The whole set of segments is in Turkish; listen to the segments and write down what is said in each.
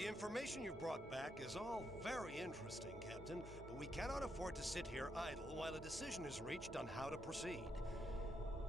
The information you've brought back is all very interesting, Captain, but we cannot afford to sit here idle while a decision is reached on how to proceed.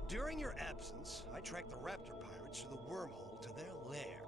During your absence, I tracked the Raptor pirates through the wormhole to their lair.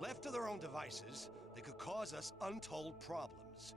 Left to their own devices, they could cause us untold problems.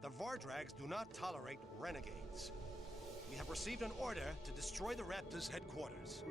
The Vardrags do not tolerate renegades. We have received an order to destroy the Raptors' headquarters.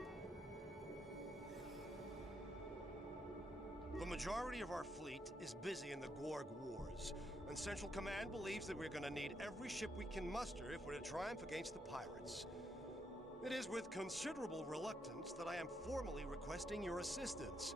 Majority of our fleet is busy in the Gorg Wars, and Central Command believes that we're going to need every ship we can muster if we're to triumph against the pirates. It is with considerable reluctance that I am formally requesting your assistance.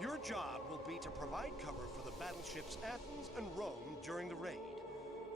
Your job will be to provide cover for the battleships Athens and Rome during the raid.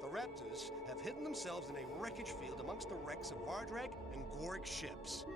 The Raptors have hidden themselves in a wreckage field amongst the wrecks of Vardrag and Gorg ships.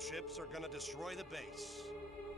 Battleships are gonna destroy the base.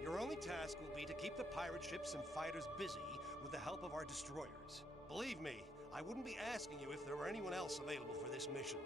Your only task will be to keep the pirate ships and fighters busy with the help of our destroyers. Believe me, I wouldn't be asking you if there were anyone else available for this mission.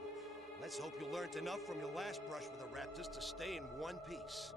Let's hope you learned enough from your last brush with the Raptors to stay in one piece.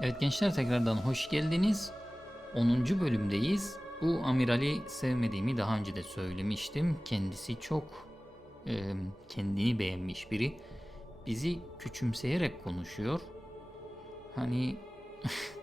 Evet gençler tekrardan hoş geldiniz. 10. bölümdeyiz. Bu amirali sevmediğimi daha önce de söylemiştim. Kendisi çok e, kendini beğenmiş biri. Bizi küçümseyerek konuşuyor. Hani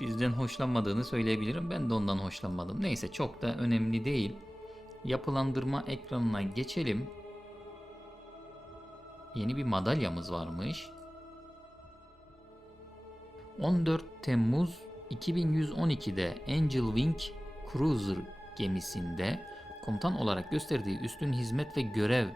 bizden hoşlanmadığını söyleyebilirim. Ben de ondan hoşlanmadım. Neyse çok da önemli değil. Yapılandırma ekranına geçelim. Yeni bir madalyamız varmış. 14 Temmuz 2112'de Angel Wing Cruiser gemisinde komutan olarak gösterdiği üstün hizmet ve görev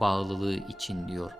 bağlılığı için diyor.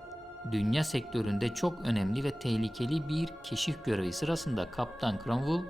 Dünya sektöründe çok önemli ve tehlikeli bir keşif görevi sırasında Kaptan Cromwell,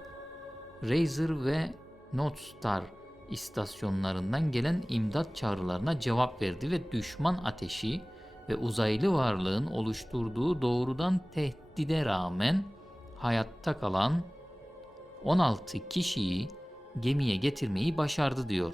Razor ve Northstar istasyonlarından gelen imdat çağrılarına cevap verdi ve düşman ateşi ve uzaylı varlığın oluşturduğu doğrudan tehdide rağmen hayatta kalan 16 kişiyi gemiye getirmeyi başardı diyor.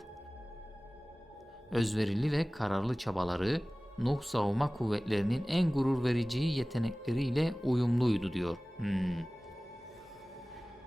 Özverili ve kararlı çabaları Nuh savunma kuvvetlerinin en gurur verici yetenekleriyle uyumluydu diyor. Hmm.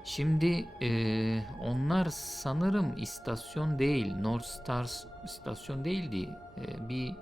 Şimdi eee, onlar sanırım istasyon değil, North Stars istasyon değildi. Eee, bir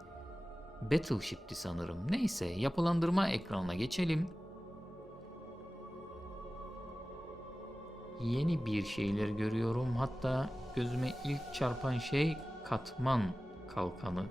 battleship'ti sanırım. Neyse yapılandırma ekranına geçelim. Yeni bir şeyler görüyorum. Hatta gözüme ilk çarpan şey katman kalkanı,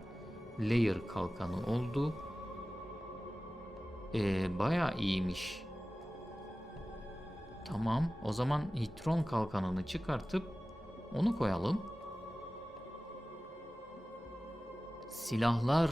layer kalkanı oldu. Ee, Baya iyiymiş. Tamam, o zaman Hitron kalkanını çıkartıp onu koyalım. Silahlar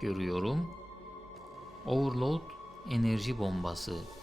görüyorum. Overload enerji bombası.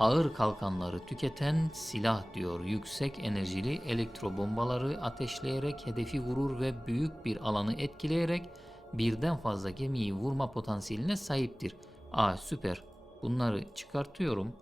Ağır kalkanları tüketen silah diyor. Yüksek enerjili elektro bombaları ateşleyerek hedefi vurur ve büyük bir alanı etkileyerek birden fazla gemiyi vurma potansiyeline sahiptir. Aa süper. Bunları çıkartıyorum.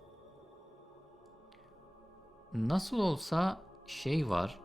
Nasıl olsa şey var.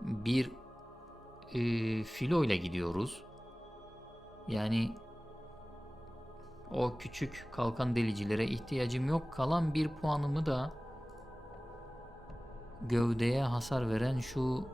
Bir e, filo ile gidiyoruz. Yani o küçük kalkan delicilere ihtiyacım yok. Kalan bir puanımı da gövdeye hasar veren şu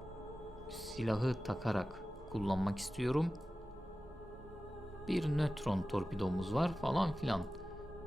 silahı takarak kullanmak istiyorum. Bir nötron torpidomuz var falan filan.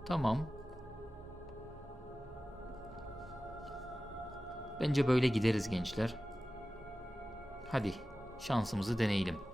Tamam. Bence böyle gideriz gençler. Hadi şansımızı deneyelim.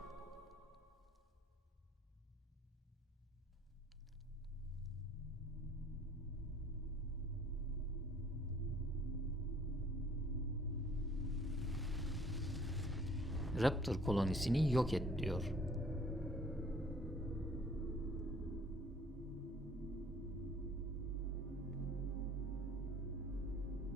Raptor kolonisini yok et diyor.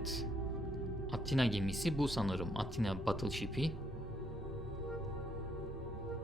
Evet. Atina gemisi bu sanırım. Atina Battleship'i.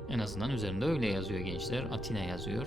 En azından üzerinde öyle yazıyor gençler. Atina yazıyor.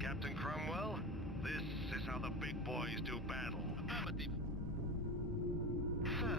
Captain Cromwell, this is how the big boys do battle.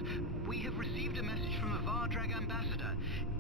Affirmative. Sir, we have received a message from the Vardrag ambassador.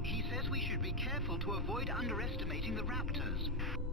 He says we should be careful to avoid underestimating the Raptors.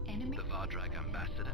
Enemy The Vardrag ambassador?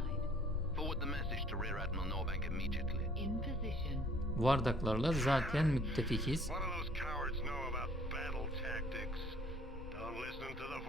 Forward the message to Rear Admiral Norbank immediately. in position. Vardaklarla zaten müttefikiz.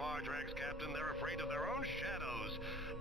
Vardrags, Captain. They're afraid of their own shadows.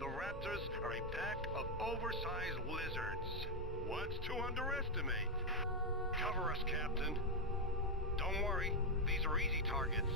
The Raptors are a pack of oversized lizards. What's to underestimate? Cover us, Captain. Don't worry, these are easy targets.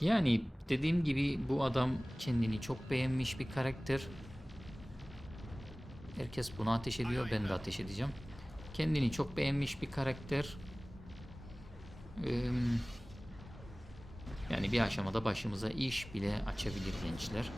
Yani dediğim gibi bu adam kendini çok beğenmiş bir karakter. Herkes buna ateş ediyor. Ben de ateş edeceğim. Kendini çok beğenmiş bir karakter. Eee, yani bir aşamada başımıza iş bile açabilir gençler.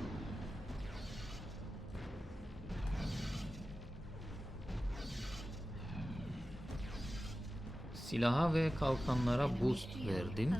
Silaha ve kalkanlara boost verdim.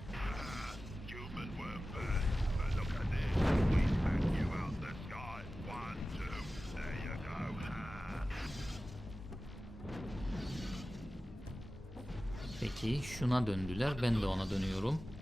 Peki şuna döndüler. Ben de ona dönüyorum.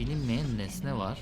Bilinmeyen nesne var.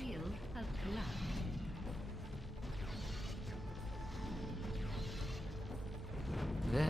Ve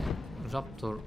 Raptor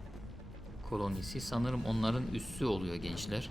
kolonisi sanırım onların üssü oluyor gençler.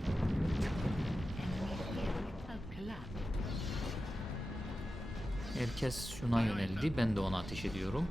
Herkes şuna yöneldi. Ben de ona ateş ediyorum.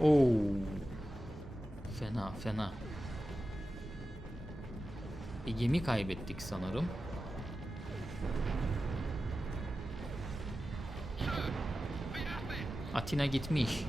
Oo. Fena fena. Bir gemi kaybettik sanırım. Atina gitmiş.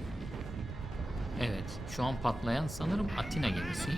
Evet, şu an patlayan sanırım Atina gemisi.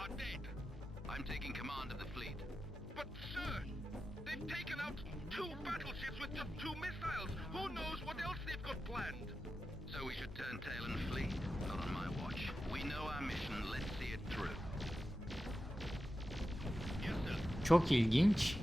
Are dead. I'm taking command of the fleet. But, sir, they've taken out two battleships with just two missiles. Who knows what else they've got planned? So we should turn tail and flee? Not on my watch. We know our mission, let's see it through. Yes, sir. Çok ilginç.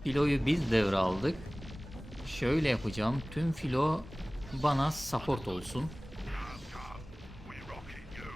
Filoyu biz devraldık. Şöyle yapacağım. Tüm filo bana support olsun. We rocket you.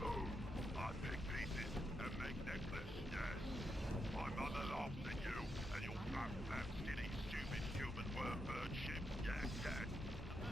Boom. I pick pieces and make necklace, yes. My mother laughs at you and your fat, fat, skinny, stupid human worm bird ship, yes, yes.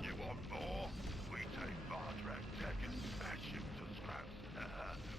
You want more? We take Vardrag tech and smash him to scraps.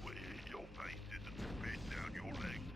we eat your faces and spit down your legs.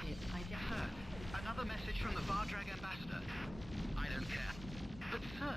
Ship Sir, identified. another message from the Vardrag ambassador. I don't care. But sir,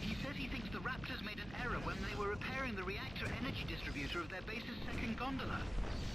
he says he thinks the Raptors made an error when they were repairing the reactor energy distributor of their base's second gondola.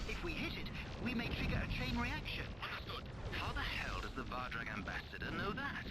If we hit it, we may trigger a chain reaction. Understood. How the hell does the Vardrag ambassador know that?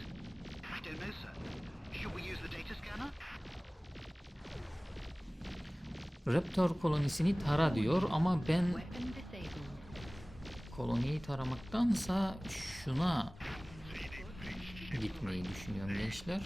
I don't know, sir. Should we use the data scanner? Raptor kolonisini tara diyor ama ben koloniyi taramaktansa şuna gitmeyi düşünüyorum gençler.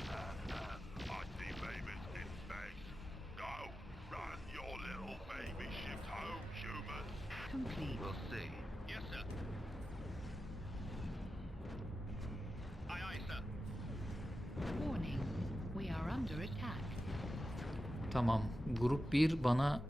Bir bana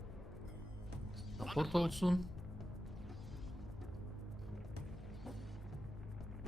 support olsun.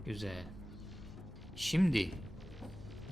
Güzel. Şimdi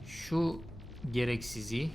şu gereksizi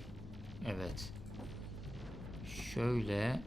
evet şöyle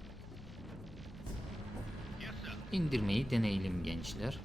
indirmeyi deneyelim gençler.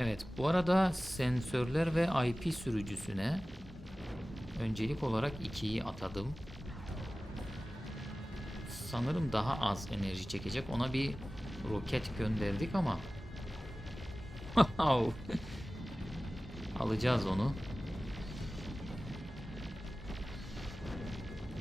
Evet, bu arada sensörler ve IP sürücüsüne öncelik olarak 2'yi atadım. Sanırım daha az enerji çekecek. Ona bir roket gönderdik ama alacağız onu.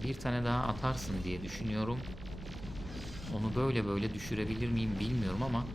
Bir tane daha atarsın diye düşünüyorum. Onu böyle böyle düşürebilir miyim bilmiyorum ama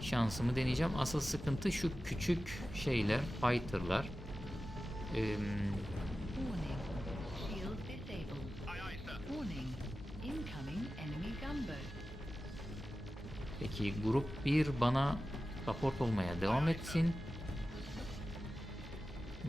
şansımı deneyeceğim. Asıl sıkıntı şu küçük şeyler, fighter'lar. Peki grup 1 bana raport olmaya devam etsin.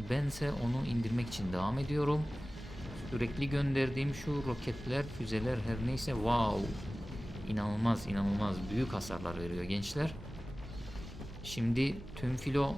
Bense onu indirmek için devam ediyorum. Sürekli gönderdiğim şu roketler, füzeler her neyse wow. İnanılmaz inanılmaz büyük hasarlar veriyor gençler. Şimdi tüm filo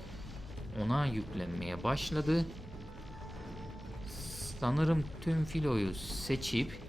ona yüklenmeye başladı. Sanırım tüm filoyu seçip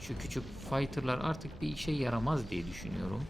şu küçük fighter'lar artık bir işe yaramaz diye düşünüyorum.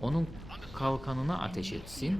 Onun kalkanına ateş etsin.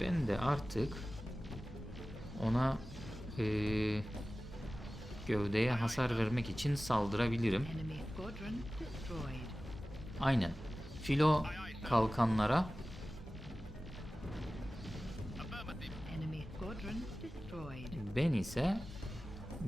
Ben de artık ona eee, gövdeye hasar vermek için saldırabilirim. Aynen. Filo kalkanlara ben ise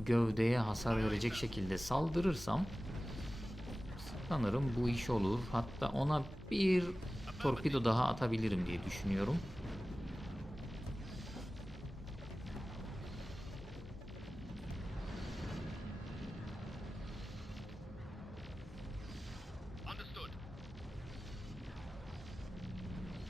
gövdeye hasar verecek şekilde saldırırsam sanırım bu iş olur. Hatta ona bir torpido daha atabilirim diye düşünüyorum.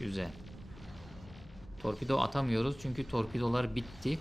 Güzel. Torpido atamıyoruz çünkü torpidolar bitti.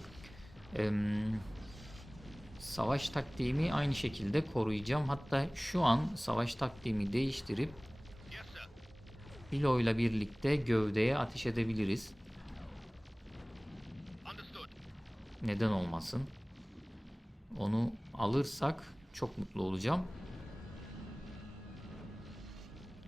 Em, savaş taktiğimi aynı şekilde koruyacağım. Hatta şu an savaş taktiğimi değiştirip. Hilo birlikte gövdeye ateş edebiliriz. Neden olmasın? Onu alırsak çok mutlu olacağım.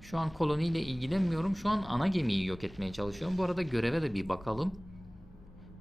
Şu an koloniyle ilgilenmiyorum. Şu an ana gemiyi yok etmeye çalışıyorum. Bu arada göreve de bir bakalım.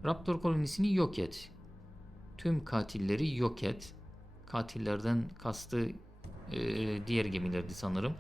Raptor kolonisini yok et. Tüm katilleri yok et. Katillerden kastı e, diğer gemilerdi sanırım.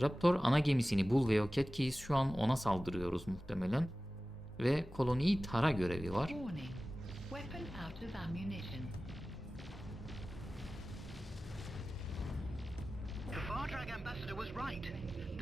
Raptor ana gemisini bul ve yok et ki şu an ona saldırıyoruz muhtemelen. Ve koloniyi tara görevi var. The Vardrag ambassador was right.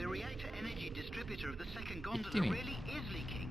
The reactor energy distributor of the second gondola really is leaking.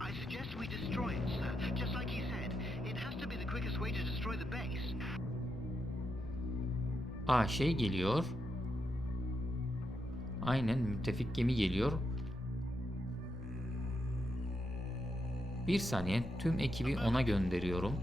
I suggest we destroy it, sir. Just like he said, it has to be the quickest way to destroy the base. Aa şey geliyor. Aynen müttefik gemi geliyor. Bir saniye tüm ekibi ona gönderiyorum.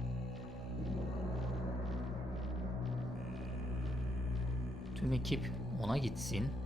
Tüm ekip ona gitsin.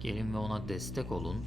Gelin ve ona destek olun.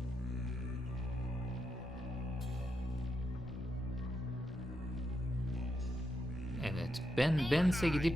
Evet, ben bense gidip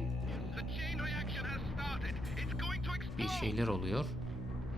bir şeyler oluyor.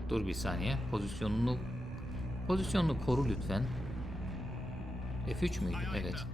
Dur bir saniye. Pozisyonunu pozisyonunu koru lütfen. F3 müydü? Evet.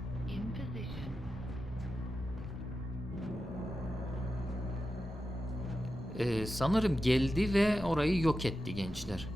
Ee, sanırım geldi ve orayı yok etti gençler.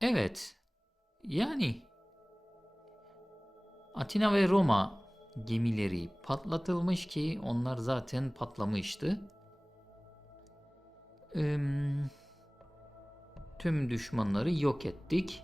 Evet. Yani Atina ve Roma gemileri patlatılmış ki onlar zaten patlamıştı. Eee, tüm düşmanları yok ettik.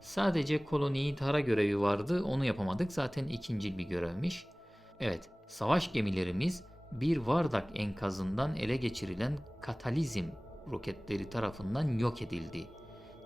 Sadece koloniyi tara görevi vardı. Onu yapamadık. Zaten ikinci bir görevmiş. Evet, savaş gemilerimiz bir Vardak enkazından ele geçirilen katalizm roketleri tarafından yok edildi.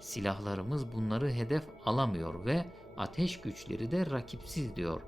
Silahlarımız bunları hedef alamıyor ve ateş güçleri de rakipsiz diyor.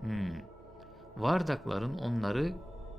Hmm. Vardakların onları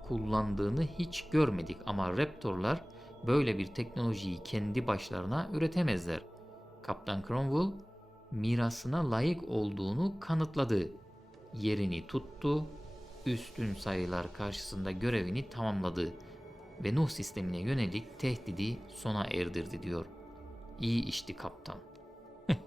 kullandığını hiç görmedik ama Raptorlar böyle bir teknolojiyi kendi başlarına üretemezler. Kaptan Cromwell mirasına layık olduğunu kanıtladı. Yerini tuttu, üstün sayılar karşısında görevini tamamladı ve Nuh sistemine yönelik tehdidi sona erdirdi diyor. İyi işti kaptan.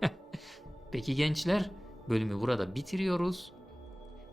Peki gençler, bölümü burada bitiriyoruz.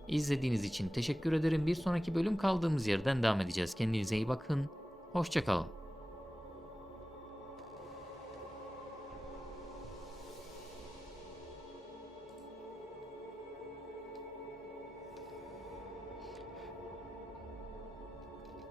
İzlediğiniz için teşekkür ederim. Bir sonraki bölüm kaldığımız yerden devam edeceğiz. Kendinize iyi bakın. Hoşçakalın.